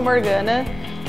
Morgana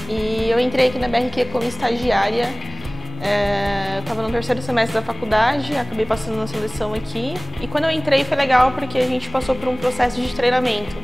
e eu entrei aqui na BRQ como estagiária. É, eu estava no terceiro semestre da faculdade, acabei passando na seleção aqui. E quando eu entrei foi legal porque a gente passou por um processo de treinamento.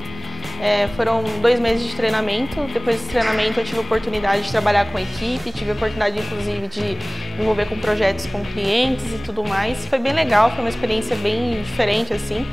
É, foram dois meses de treinamento. Depois desse treinamento eu tive a oportunidade de trabalhar com a equipe, tive a oportunidade inclusive de me envolver com projetos com clientes e tudo mais. Foi bem legal, foi uma experiência bem diferente assim.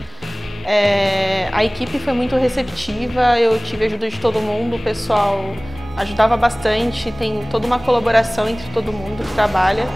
É, a equipe foi muito receptiva, eu tive ajuda de todo mundo, o pessoal ajudava bastante, tem toda uma colaboração entre todo mundo que trabalha.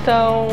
Então,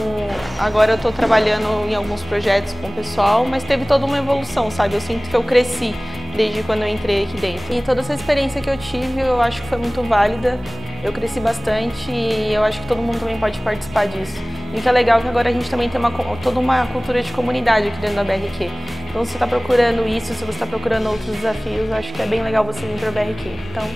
agora eu estou trabalhando em alguns projetos com o pessoal, mas teve toda uma evolução, sabe? Eu sinto que eu cresci desde quando eu entrei aqui dentro. E toda essa experiência que eu tive, eu acho que foi muito válida. Eu cresci bastante e eu acho que todo mundo também pode participar disso. E o que é legal que agora a gente também tem uma, toda uma cultura de comunidade aqui dentro da BRQ. Então, se você está procurando isso, se você está procurando outros desafios, acho que é bem legal você vir para a BRQ. Então,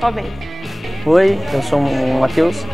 só vem. Oi, eu sou o Matheus.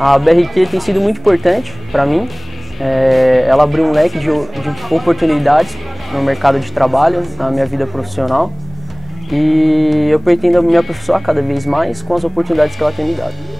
A BRQ tem sido muito importante para mim. É, ela abriu um leque de, de oportunidades no mercado de trabalho, na minha vida profissional. E eu pretendo me aperfeiçoar cada vez mais com as oportunidades que ela tem me dado.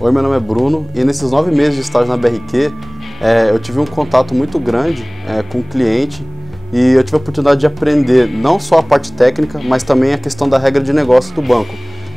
Oi, meu nome é Bruno e nesses nove meses de estágio na BRQ é, eu tive um contato muito grande é, com o cliente e eu tive a oportunidade de aprender não só a parte técnica, mas também a questão da regra de negócio do banco.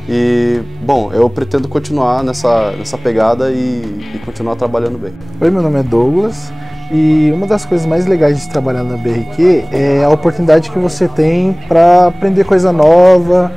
E, bom, eu pretendo continuar nessa, nessa pegada e, e continuar trabalhando bem. Oi, meu nome é Douglas e uma das coisas mais legais de trabalhar na BRQ é a oportunidade que você tem para aprender coisa nova.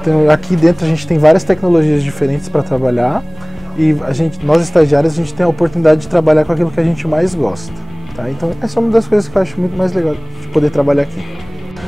Então, aqui dentro a gente tem várias tecnologias diferentes para trabalhar e a gente, nós estagiários, a gente tem a oportunidade de trabalhar com aquilo que a gente mais gosta. Tá? Então, essa é uma das coisas que eu acho muito mais legal de poder trabalhar aqui.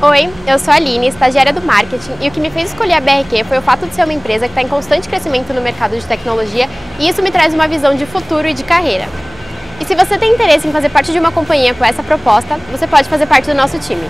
Oi, eu sou a Aline, estagiária do marketing, e o que me fez escolher a BRQ foi o fato de ser uma empresa que está em constante crescimento no mercado de tecnologia e isso me traz uma visão de futuro e de carreira. E se você tem interesse em fazer parte de uma companhia com essa proposta, você pode fazer parte do nosso time.